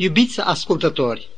Iubiți ascultători,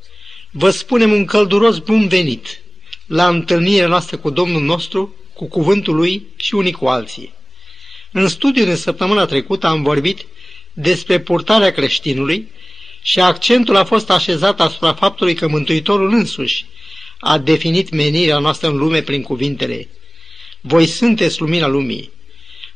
vă spunem un călduros bun venit la întâlnirea noastră cu Domnul nostru, cu cuvântul Lui și unii cu alții. În studiul de săptămâna trecută am vorbit despre purtarea creștinului și accentul a fost așezat asupra faptului că Mântuitorul însuși a definit menirea noastră în lume prin cuvintele Voi sunteți lumina lumii.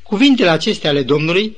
Cuvintele acestea ale Domnului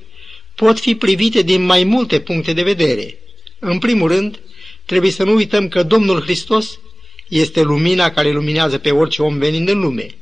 pot fi privite din mai multe puncte de vedere. În primul rând, trebuie să nu uităm că Domnul Hristos este lumina care luminează pe orice om venind în lume.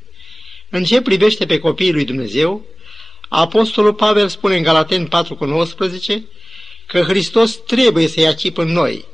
În ce privește pe copiii lui Dumnezeu, Apostolul Pavel spune în Galaten 4,19 că Hristos trebuie să ia chip în noi.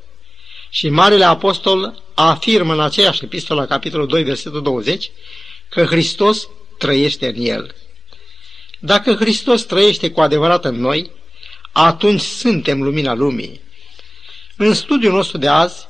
Și Marele Apostol afirmă în aceeași epistolă, capitolul 2, versetul 20, că Hristos trăiește în el. Dacă Hristos trăiește cu adevărat în noi, atunci suntem lumina lumii. În studiul nostru de azi,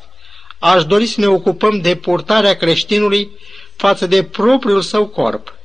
aș dori să ne ocupăm de purtarea creștinului față de propriul său corp.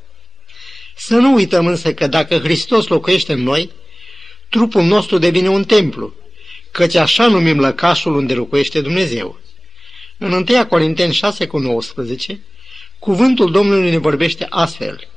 Să nu uităm însă că dacă Hristos locuiește în noi, trupul nostru devine un templu, căci așa numim lăcașul unde locuiește Dumnezeu. În 1 Corinteni 6 cu 19, cuvântul Domnului ne vorbește astfel.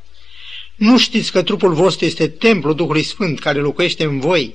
Nu știți că trupul vostru este templul Duhului Sfânt care locuiește în voi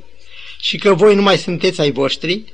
și că voi nu mai sunteți ai voștri?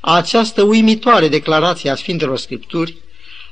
Această uimitoare declarație a Sfintelor Scripturi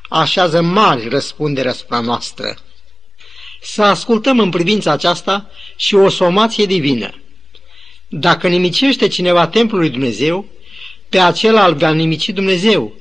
așează mari răspundere asupra noastră. Să ascultăm în privința aceasta și o somație divină. Dacă nimicește cineva templul lui Dumnezeu, pe acela îl va nimici Dumnezeu,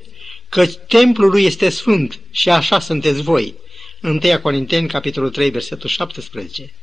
că templul lui este sfânt și așa sunteți voi. 1 Corinteni, capitolul 3, versetul 17.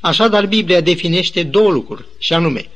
Așadar, Biblia definește două lucruri, și anume,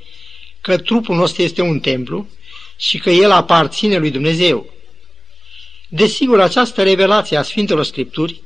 că trupul nostru este un templu și că el aparține lui Dumnezeu. Desigur, această revelație a Sfintelor Scripturi,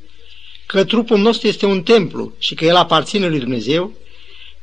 că trupul nostru este un templu și că el aparține lui Dumnezeu,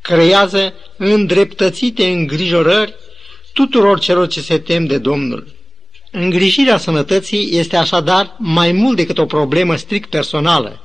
creează îndreptățite îngrijorări tuturor celor ce se tem de Domnul. Îngrijirea sănătății este așadar mai mult decât o problemă strict personală,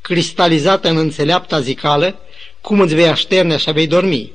cristalizată în înțeleapta zicală, cum îți vei așterne și vei dormi.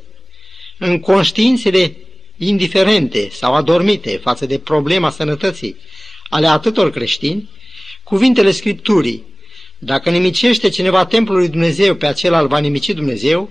În conștiințele indiferente sau adormite față de problema sănătății ale atâtor creștini, cuvintele Scripturii, dacă nimicește cineva templul lui Dumnezeu, pe acela îl va nimici Dumnezeu,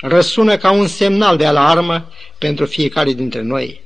răsună ca un semnal de alarmă pentru fiecare dintre noi.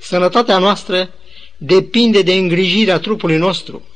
Sănătatea noastră depinde de îngrijirea trupului nostru.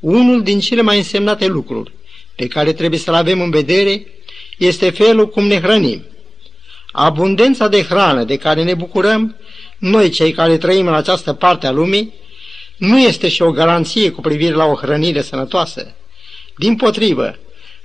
Unul din cele mai însemnate lucruri pe care trebuie să-l avem în vedere este felul cum ne hrănim. Abundența de hrană de care ne bucurăm, noi cei care trăim în această parte a lumii, nu este și o garanție cu privire la o hrănire sănătoasă. Din potrivă,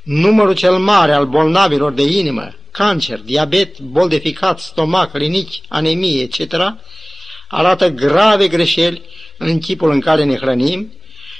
numărul cel mare al bolnavilor de inimă, cancer, diabet, bol de ficat, stomac, rinichi, anemie, etc., arată grave greșeli în chipul în care ne hrănim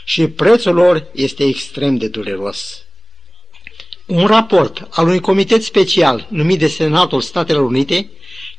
și prețul lor este extrem de dureros. Un raport al unui comitet special numit de Senatul Statelor Unite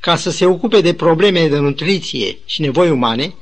ca să se ocupe de probleme de nutriție și nevoi umane,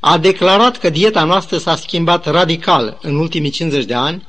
a declarat că dieta noastră s-a schimbat radical în ultimii 50 de ani,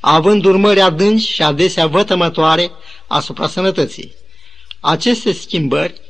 având urmări adânci și adesea vătămătoare asupra sănătății. Aceste schimbări,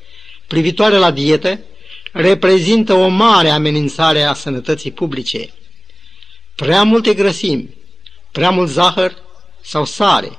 privitoare la dietă, reprezintă o mare amenințare a sănătății publice. Prea multe grăsimi, prea mult zahăr sau sare,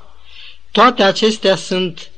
toate acestea sunt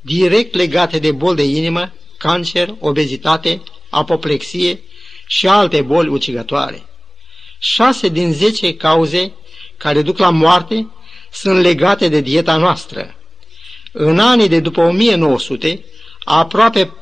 direct legate de boli de inimă, cancer, obezitate, apoplexie și alte boli ucigătoare. Șase din zece cauze care duc la moarte sunt legate de dieta noastră. În anii de după 1900, aproape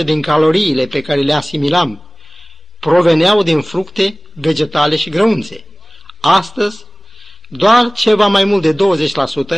40% din caloriile pe care le asimilam proveneau din fructe, vegetale și grăunțe. Astăzi, doar ceva mai mult de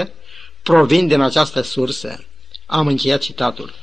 20% provin din această sursă. Am încheiat citatul.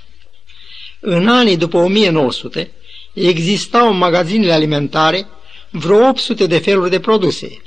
În anii după 1900, existau în magazinele alimentare vreo 800 de feluri de produse.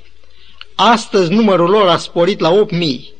Astăzi numărul lor a sporit la 8000.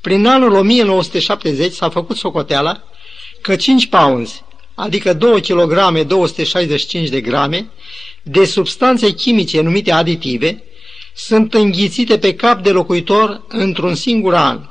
Prin anul 1970 s-a făcut socoteala că 5 pounds, adică 2 kg 265 de grame, de substanțe chimice numite aditive, sunt înghițite pe cap de locuitor într-un singur an.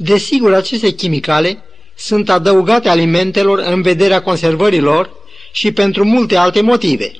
Desigur, aceste chimicale sunt adăugate alimentelor în vederea conservării lor și pentru multe alte motive.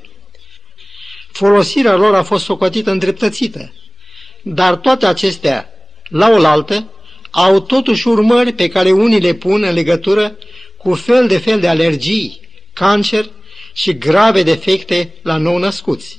Folosirea lor a fost socotită îndreptățită, dar toate acestea, la oaltă, au totuși urmări pe care unii le pun în legătură cu fel de fel de alergii, cancer și grave defecte la nou-născuți.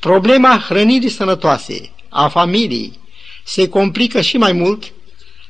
Problema hrănirii sănătoase a familiei se complică și mai mult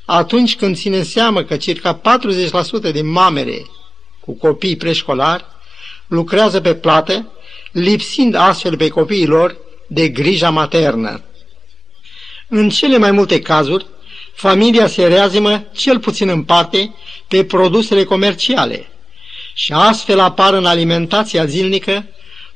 atunci când ține seamă că circa 40% din mamele cu copii preșcolari lucrează pe plată, lipsind astfel pe copiii lor de grija maternă. În cele mai multe cazuri, familia se reazimă cel puțin în parte pe produsele comerciale și astfel apar în alimentația zilnică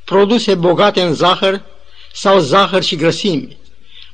produse bogate în zahăr sau zahăr și grăsimi.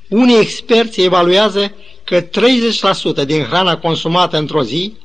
Unii experți evaluează că 30% din hrana consumată într-o zi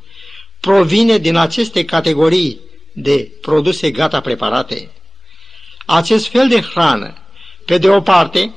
provine din aceste categorii de produse gata preparate. Acest fel de hrană, pe de o parte,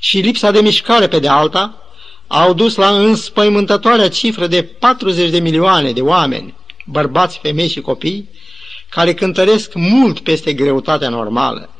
și lipsa de mișcare pe de alta, au dus la înspăimântătoarea cifră de 40 de milioane de oameni, bărbați, femei și copii, care cântăresc mult peste greutatea normală.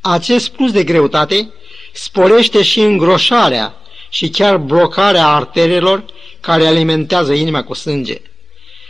Acest plus de greutate sporește și îngroșarea și chiar blocarea arterelor care alimentează inima cu sânge.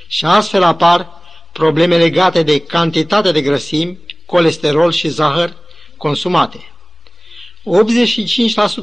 Și astfel apar probleme legate de cantitatea de grăsimi, colesterol și zahăr consumate.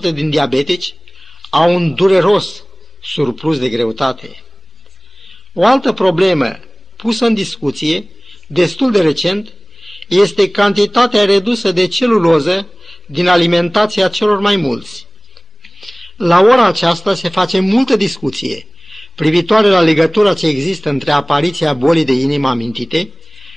85% din diabetici au un dureros surplus de greutate. O altă problemă pusă în discuție, destul de recent, este cantitatea redusă de celuloză din alimentația celor mai mulți. La ora aceasta se face multă discuție privitoare la legătura ce există între apariția bolii de inimă amintite,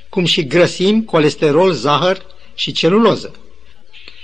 cum și grăsim, colesterol, zahăr și celuloză.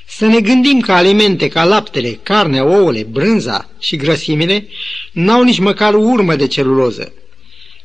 Să ne gândim că alimente ca laptele, carnea, ouăle, brânza și grăsimile n-au nici măcar urmă de celuloză.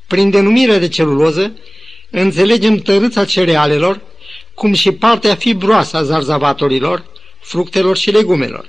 Prin denumirea de celuloză înțelegem tărâța cerealelor, cum și partea fibroasă a zarzavatorilor, fructelor și legumelor.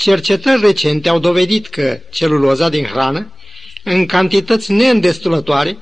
Cercetări recente au dovedit că celuloza din hrană, în cantități neîndestulătoare,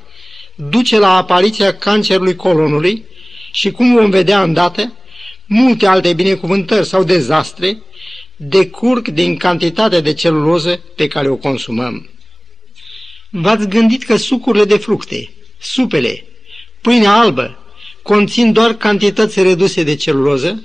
duce la apariția cancerului colonului și, cum vom vedea îndată, multe alte binecuvântări sau dezastre decurg din cantitatea de celuloză pe care o consumăm. V-ați gândit că sucurile de fructe, supele, pâinea albă, conțin doar cantități reduse de celuloză?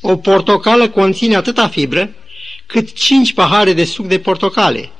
O portocală conține atâta fibră cât cinci pahare de suc de portocale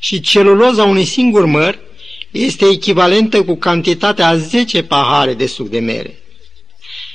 și celuloza unui singur măr este echivalentă cu cantitatea a 10 pahare de suc de mere.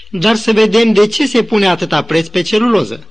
Dar să vedem de ce se pune atâta preț pe celuloză.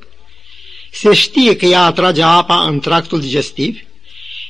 Se știe că ea atrage apa în tractul digestiv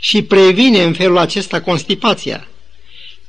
și previne în felul acesta constipația.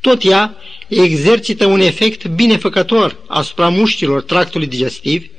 Tot ea exercită un efect binefăcător asupra mușchilor tractului digestiv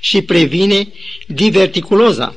și previne diverticuloza.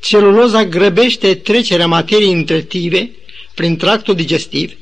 Celuloza grăbește trecerea materiei nutritive prin tractul digestiv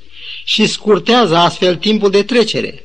și scurtează astfel timpul de trecere.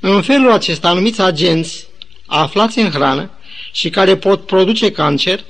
În felul acesta, anumiți agenți aflați în hrană și care pot produce cancer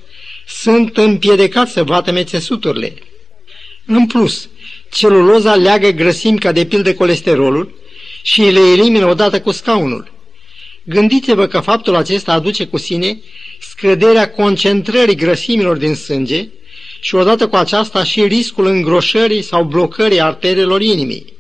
sunt împiedicați să vateme țesuturile. În plus, celuloza leagă grăsimi ca de pildă colesterolul și le elimină odată cu scaunul. Gândiți-vă că faptul acesta aduce cu sine scăderea concentrării grăsimilor din sânge și odată cu aceasta și riscul îngroșării sau blocării arterelor inimii.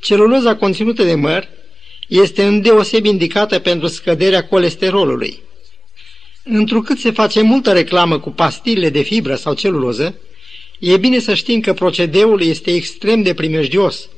Celuloza conținută de măr este îndeoseb indicată pentru scăderea colesterolului. Întrucât se face multă reclamă cu pastile de fibră sau celuloză, e bine să știm că procedeul este extrem de primejdios,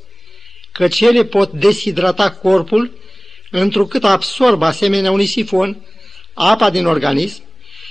că cele pot deshidrata corpul întrucât absorbă asemenea unui sifon apa din organism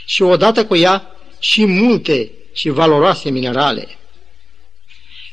și odată cu ea și multe și valoroase minerale.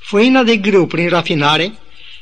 Făina de grâu prin rafinare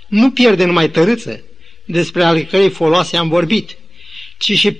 nu pierde numai tărâță, despre ale cărei foloase am vorbit, ci și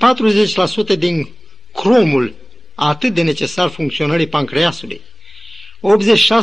40% din cromul atât de necesar funcționării pancreasului,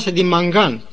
86% din mangan,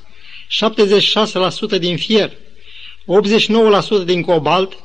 76% din fier, 89% din cobalt,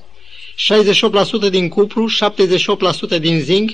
68% din cupru, 78% din zinc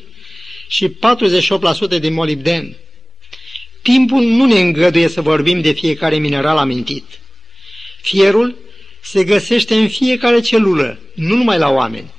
și 48% din molibden. Timpul nu ne îngăduie să vorbim de fiecare mineral amintit. Fierul se găsește în fiecare celulă, nu numai la oameni,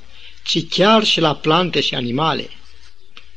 ci chiar și la plante și animale.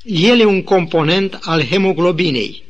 El e un component al hemoglobinei.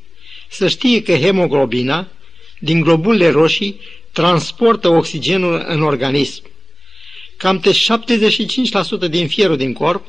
Să știe că hemoglobina, din globulele roșii, transportă oxigenul în organism. Cam de 75% din fierul din corp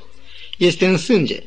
este în sânge.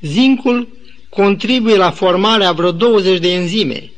Zincul contribuie la formarea vreo 20 de enzime.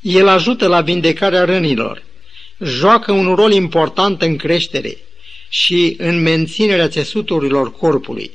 El ajută la vindecarea rănilor, joacă un rol important în creștere și în menținerea țesuturilor corpului.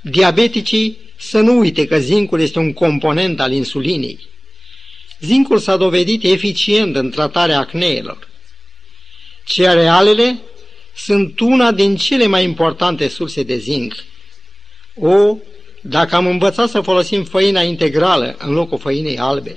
Diabeticii să nu uite că zincul este un component al insulinei. Zincul s-a dovedit eficient în tratarea acneelor. Cerealele sunt una din cele mai importante surse de zinc. O, dacă am învățat să folosim făina integrală în locul făinei albe.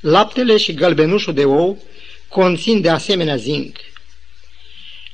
Laptele și gălbenușul de ou conțin de asemenea zinc.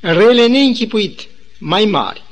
Rele neînchipuit mai mari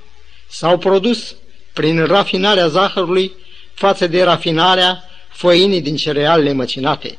s-au produs prin rafinarea zahărului față de rafinarea făinii din cerealele măcinate.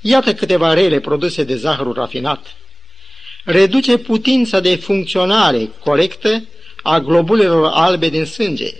Iată câteva rele produse de zahărul rafinat. Reduce putința de funcționare corectă a globulelor albe din sânge.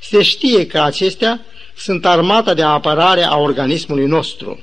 Se știe că acestea sunt armata de apărare a organismului nostru.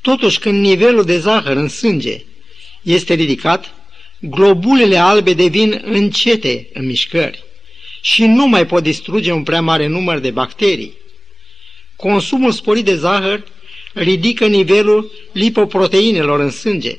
Totuși, când nivelul de zahăr în sânge este ridicat, globulele albe devin încete în mișcări și nu mai pot distruge un prea mare număr de bacterii. Consumul sporit de zahăr ridică nivelul lipoproteinelor în sânge,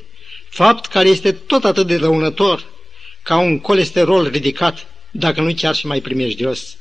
fapt care este tot atât de dăunător ca un colesterol ridicat, dacă nu chiar și mai primejdios,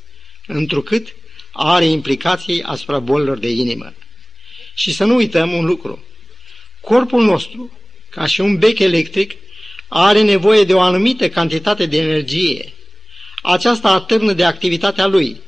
întrucât are implicații asupra bolilor de inimă. Și să nu uităm un lucru. Corpul nostru, ca și un bec electric, are nevoie de o anumită cantitate de energie. Aceasta atârnă de activitatea lui.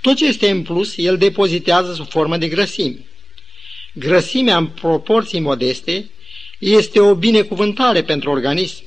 Tot ce este în plus, el depozitează sub formă de grăsimi. Grăsimea în proporții modeste este o binecuvântare pentru organism.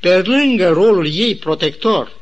Pe lângă rolul ei protector,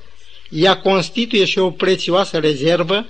ea constituie și o prețioasă rezervă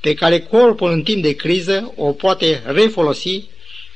pe care corpul în timp de criză o poate refolosi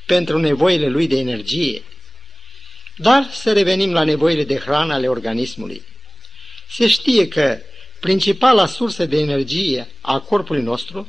pentru nevoile lui de energie. Dar să revenim la nevoile de hrană ale organismului. Se știe că principala sursă de energie a corpului nostru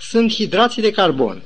sunt hidrații de carbon.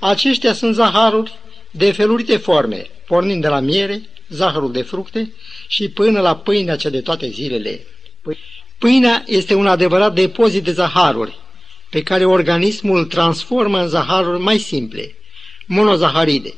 Aceștia sunt zaharuri de felurite forme, pornind de la miere, zahărul de fructe și până la pâinea cea de toate zilele. Pâinea este un adevărat depozit de zaharuri, pe care organismul îl transformă în zaharuri mai simple, monozaharide.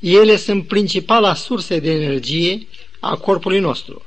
Ele sunt principala sursă de energie a corpului nostru.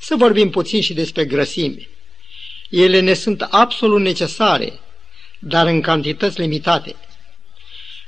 Să vorbim puțin și despre grăsimi. Ele ne sunt absolut necesare, dar în cantități limitate.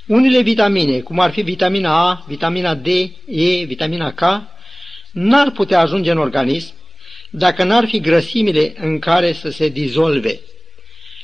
Unele vitamine, cum ar fi vitamina A, vitamina D, E, vitamina K, n-ar putea ajunge în organism dacă n-ar fi grăsimile în care să se dizolve.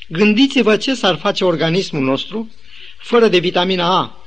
Gândiți-vă ce s-ar face organismul nostru fără de vitamina A.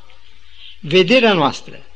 Vederea noastră,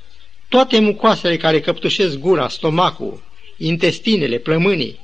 toate mucoasele care căptușesc gura, stomacul, intestinele, plămânii,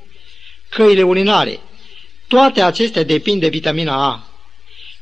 căile urinare, toate acestea depind de vitamina A.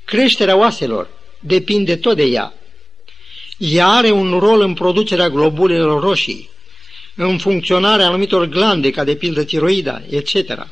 Creșterea oaselor depinde tot de ea. Ea are un rol în producerea globulelor roșii, în funcționarea anumitor glande, ca de pildă tiroida, etc.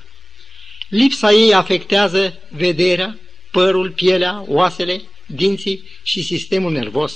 Lipsa ei afectează vederea, părul, pielea, oasele, dinții și sistemul nervos.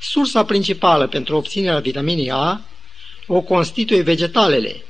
Sursa principală pentru obținerea vitaminei A o constituie vegetalele,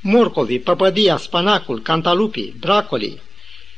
morcovii, păpădia, spanacul, cantalupii, bracoli,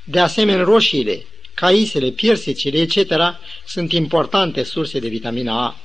de asemenea roșiile, caisele, piersicile, etc. sunt importante surse de vitamina A.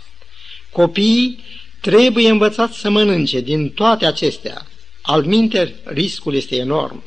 Copiii trebuie învățați să mănânce din toate acestea. Alminter, riscul este enorm.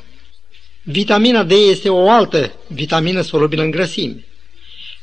Vitamina D este o altă vitamină solubilă în grăsimi.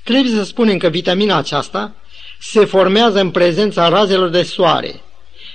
Trebuie să spunem că vitamina aceasta se formează în prezența razelor de soare.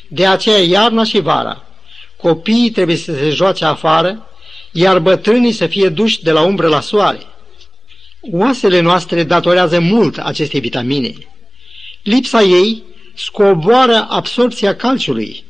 De aceea iarna și vara copiii trebuie să se joace afară, iar bătrânii să fie duși de la umbră la soare. Oasele noastre datorează mult acestei vitamine. Lipsa ei scoboară absorpția calciului.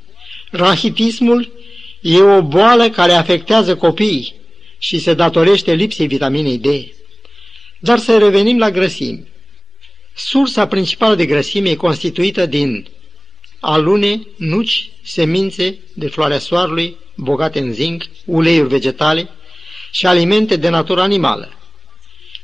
Rahitismul e o boală care afectează copiii și se datorește lipsei vitaminei D. Dar să revenim la grăsimi. Sursa principală de grăsime e constituită din alune, nuci, semințe de floarea soarelui, bogate în zinc, uleiuri vegetale și alimente de natură animală.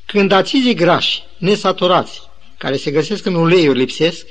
Când acizii grași, nesaturați, care se găsesc în uleiuri lipsesc,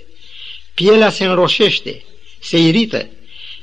pielea se înroșește, se irită,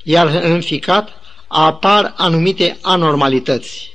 iar în ficat apar anumite anormalități.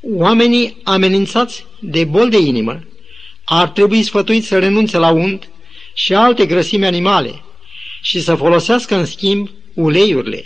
Oamenii amenințați de bol de inimă ar trebui sfătuiți să renunțe la unt și alte grăsimi animale și să folosească în schimb uleiurile.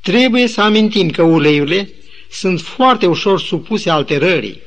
Trebuie să amintim că uleiurile sunt foarte ușor supuse alterării.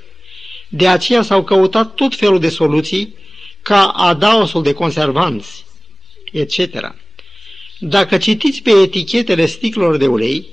De aceea s-au căutat tot felul de soluții ca adaosul de conservanți, etc. Dacă citiți pe etichetele sticlelor de ulei,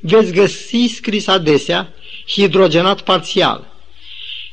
veți găsi scris adesea hidrogenat parțial.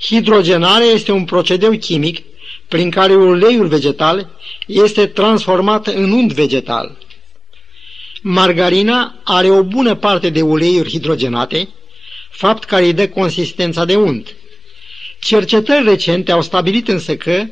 Hidrogenarea este un procedeu chimic prin care uleiul vegetal este transformat în unt vegetal. Margarina are o bună parte de uleiuri hidrogenate, fapt care îi dă consistența de unt. Cercetări recente au stabilit însă că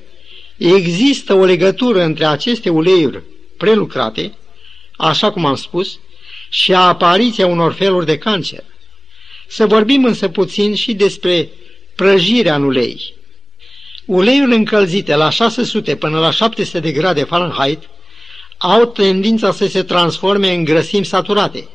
există o legătură între aceste uleiuri prelucrate, așa cum am spus, și a apariția unor feluri de cancer. Să vorbim însă puțin și despre prăjirea în ulei. Uleiurile încălzite la 600 până la 700 de grade Fahrenheit au tendința să se transforme în grăsimi saturate.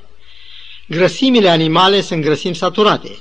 Grăsimile animale sunt grăsimi saturate.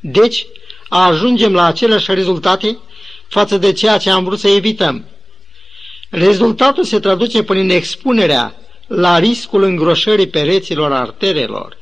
Deci, ajungem la aceleași rezultate față de ceea ce am vrut să evităm. Rezultatul se traduce prin expunerea la riscul îngroșării pereților arterelor.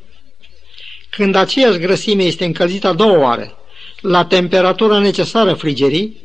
Când aceeași grăsime este încălzită a doua oară, la temperatura necesară frigerii,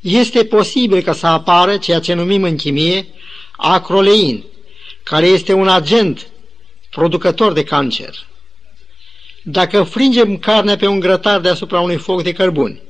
este posibil ca să apară ceea ce numim în chimie acrolein, care este un agent producător de cancer. Dacă fringem carnea pe un grătar deasupra unui foc de cărbuni,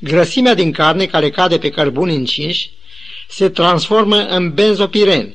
grăsimea din carne care cade pe cărbuni încinși se transformă în benzopiren,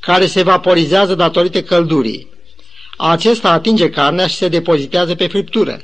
care se vaporizează datorită căldurii. Acesta atinge carnea și se depozitează pe friptură.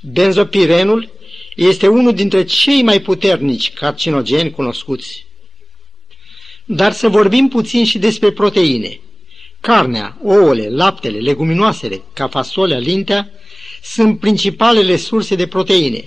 Benzopirenul este unul dintre cei mai puternici carcinogeni cunoscuți. Dar să vorbim puțin și despre proteine. Carnea, ouăle, laptele, leguminoasele, ca fasolea, lintea, sunt principalele surse de proteine.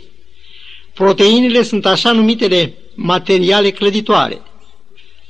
Proteinele sunt așa numitele materiale clăditoare.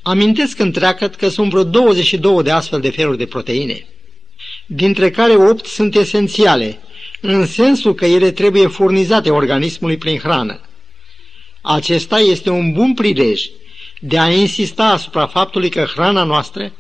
Amintesc întreagăt că sunt vreo 22 de astfel de feluri de proteine, dintre care 8 sunt esențiale, în sensul că ele trebuie furnizate organismului prin hrană. Acesta este un bun prilej de a insista asupra faptului că hrana noastră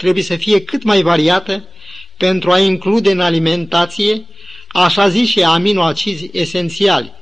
trebuie să fie cât mai variată pentru a include în alimentație așa zice aminoacizi esențiali.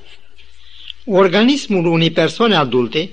Organismul unei persoane adulte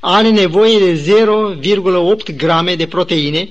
are nevoie de 0,8 grame de proteine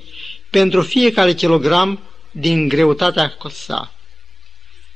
pentru fiecare kilogram din greutatea sa.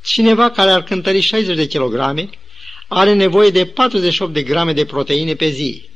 Cineva care ar cântări 60 de kilograme are nevoie de 48 de grame de proteine pe zi.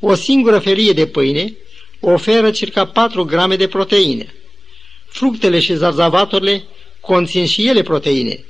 O singură felie de pâine oferă circa 4 grame de proteine. Fructele și zarzavaturile conțin și ele proteine,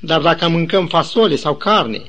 dar dacă mâncăm fasole sau carne,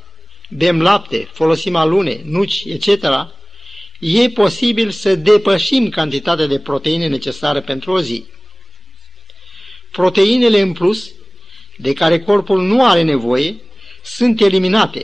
bem lapte, folosim alune, nuci, etc., e posibil să depășim cantitatea de proteine necesară pentru o zi. Proteinele în plus de care corpul nu are nevoie, sunt eliminate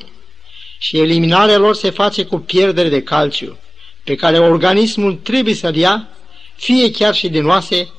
și eliminarea lor se face cu pierdere de calciu, pe care organismul trebuie să-l ia, fie chiar și din oase,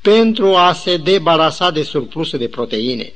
pentru a se debarasa de surplusul de proteine.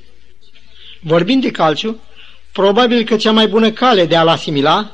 Vorbind de calciu, probabil că cea mai bună cale de a-l asimila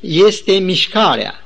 este mișcarea.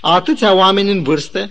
Atâția oameni în vârstă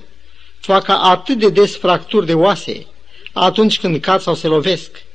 fac atât de des fracturi de oase atunci când cad sau se lovesc,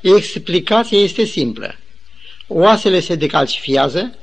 Explicația este simplă. Oasele se decalcifiază,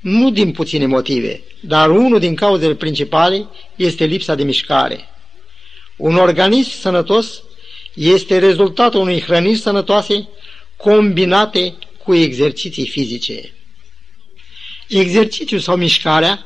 nu din puține motive, dar unul din cauzele principale este lipsa de mișcare. Un organism sănătos este rezultatul unei hrăniri sănătoase combinate cu exerciții fizice. Exercițiul sau mișcarea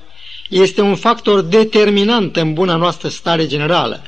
este un factor determinant în buna noastră stare generală.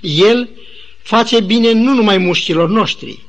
El face bine nu numai mușchilor noștri,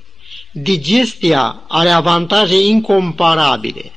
Digestia are avantaje incomparabile.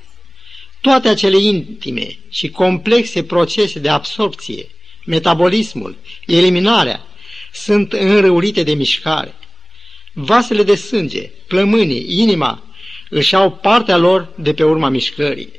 Toate acele intime și complexe procese de absorpție, metabolismul, eliminarea, sunt înrăurite de mișcare. Vasele de sânge, plămânii, inima își au partea lor de pe urma mișcării.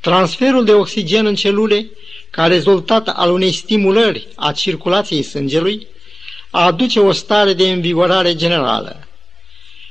Transferul de oxigen în celule, ca rezultat al unei stimulări a circulației sângelui, aduce o stare de învigorare generală.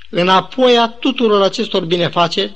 Înapoi a tuturor acestor binefaceri,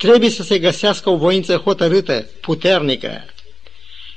trebuie să se găsească o voință hotărâtă, puternică.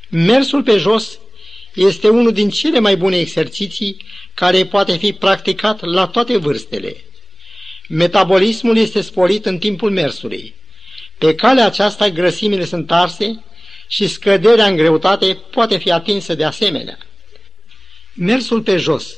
Mersul pe jos este unul din cele mai bune exerciții care poate fi practicat la toate vârstele. Metabolismul este sporit în timpul mersului. Pe calea aceasta grăsimile sunt arse și scăderea în greutate poate fi atinsă de asemenea. Mersul pe jos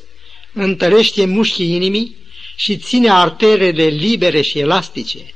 întărește mușchii inimii și ține arterele libere și elastice.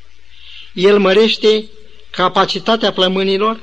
El mărește capacitatea plămânilor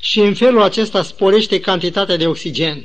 și în felul acesta sporește cantitatea de oxigen.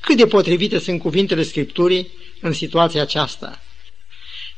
Cât de potrivite sunt cuvintele Scripturii în situația aceasta.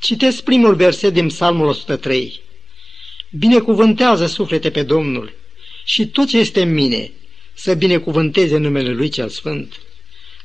Citesc primul verset din Psalmul 103. Binecuvântează suflete pe Domnul și tot ce este în mine să binecuvânteze numele Lui cel Sfânt.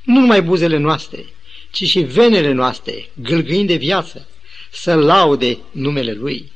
Nu numai buzele noastre, ci și venele noastre, gâlgâind de viață, să laude numele Lui.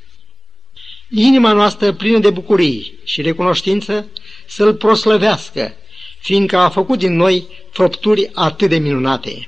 Inima noastră plină de bucurii și recunoștință să-L proslăvească, fiindcă a făcut din noi făpturi atât de minunate.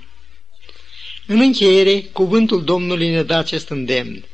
În încheiere, cuvântul Domnului ne dă acest îndemn.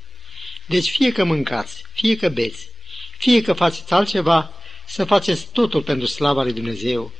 Deci fie că mâncați, fie că beți, fie că faceți altceva, să faceți totul pentru slava lui Dumnezeu.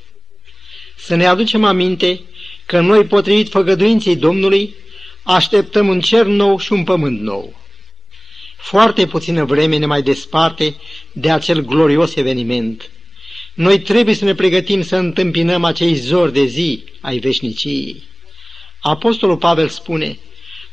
Să ne aducem aminte că noi, potrivit făgăduinței Domnului, așteptăm un cer nou și un pământ nou. Foarte puțină vreme ne mai desparte de acel glorios eveniment. Noi trebuie să ne pregătim să întâmpinăm acei zori de zi ai veșniciei. Apostolul Pavel spune,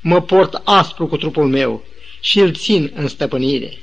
mă port aspru cu trupul meu și îl țin în stăpânire.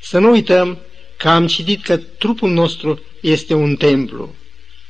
Să nu uităm că am citit că trupul nostru este un templu.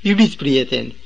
Iubiți prieteni,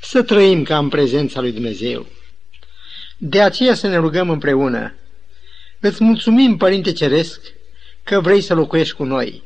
să trăim ca în prezența lui Dumnezeu. De aceea să ne rugăm împreună. Îți mulțumim, Părinte Ceresc, că vrei să locuiești cu noi.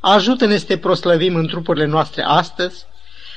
Ajută-ne să te proslăvim în trupurile noastre astăzi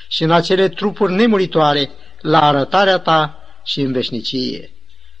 și în acele trupuri nemuritoare la arătarea ta și în veșnicie.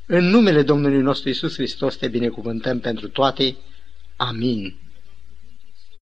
În numele Domnului nostru Isus Hristos te binecuvântăm pentru toate. Amin.